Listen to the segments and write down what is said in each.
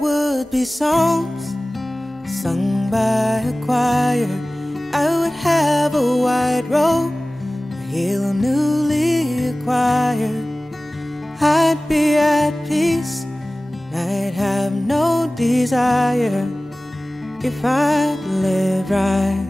would be psalms sung by a choir. I would have a white robe, a halo newly acquired. I'd be at peace, and I'd have no desire if I lived right.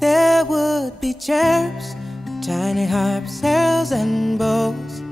There would be cherubs, tiny harps, arrows, and bows.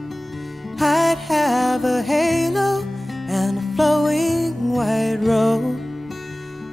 I'd have a halo and a flowing white robe.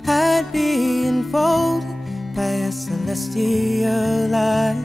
I'd be enfolded by a celestial light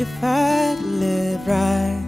if I'd live right.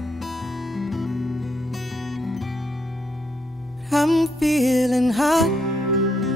I'm feeling hot,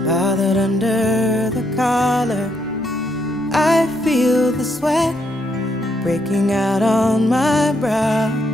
bothered under the collar. I feel the sweat breaking out on my brow.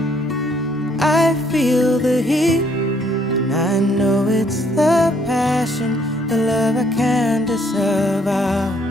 I feel the heat, and I know it's the passion, the love I can't disavow. Ah.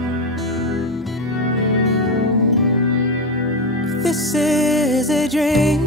If this is a dream,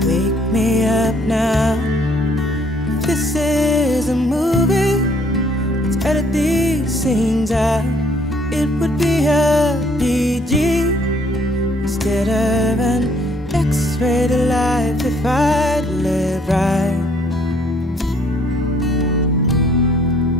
wake me up now. If this is a movie, let's edit these scenes out. It would be a PG instead of an X-rated life if I'd live right.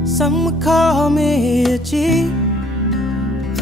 Some would call me a cheat,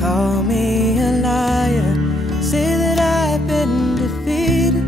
call me a liar, say that I've been defeated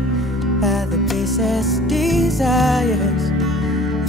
by the basest desires.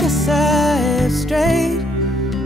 Yes, I have strayed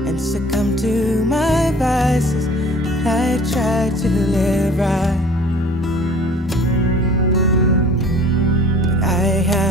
and succumbed to my vices. I tried to live right.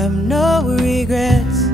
No regrets,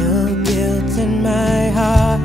no guilt in my heart.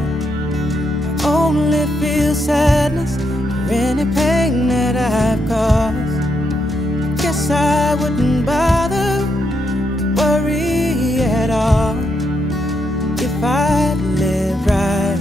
I only feel sadness for any pain that I've caused. I guess I wouldn't bother to worry at all if I live right.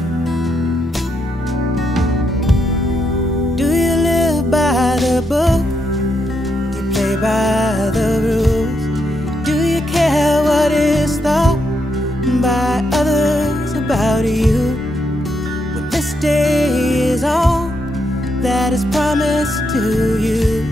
Do you live by the book? Do you play by day is all that is promised to you,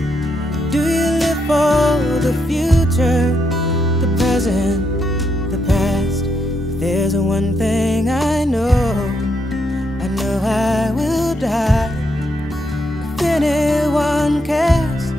do you live for the future, the present, the past? If there's one thing I know, I know I will die. If anyone cares,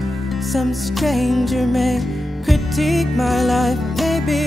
some stranger may critique my life, may be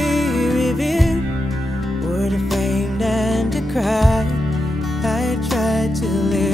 revered, or defamed and decried. I tried to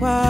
newly